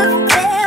wanna play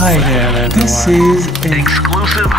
Hi there, everyone. This is Exclusive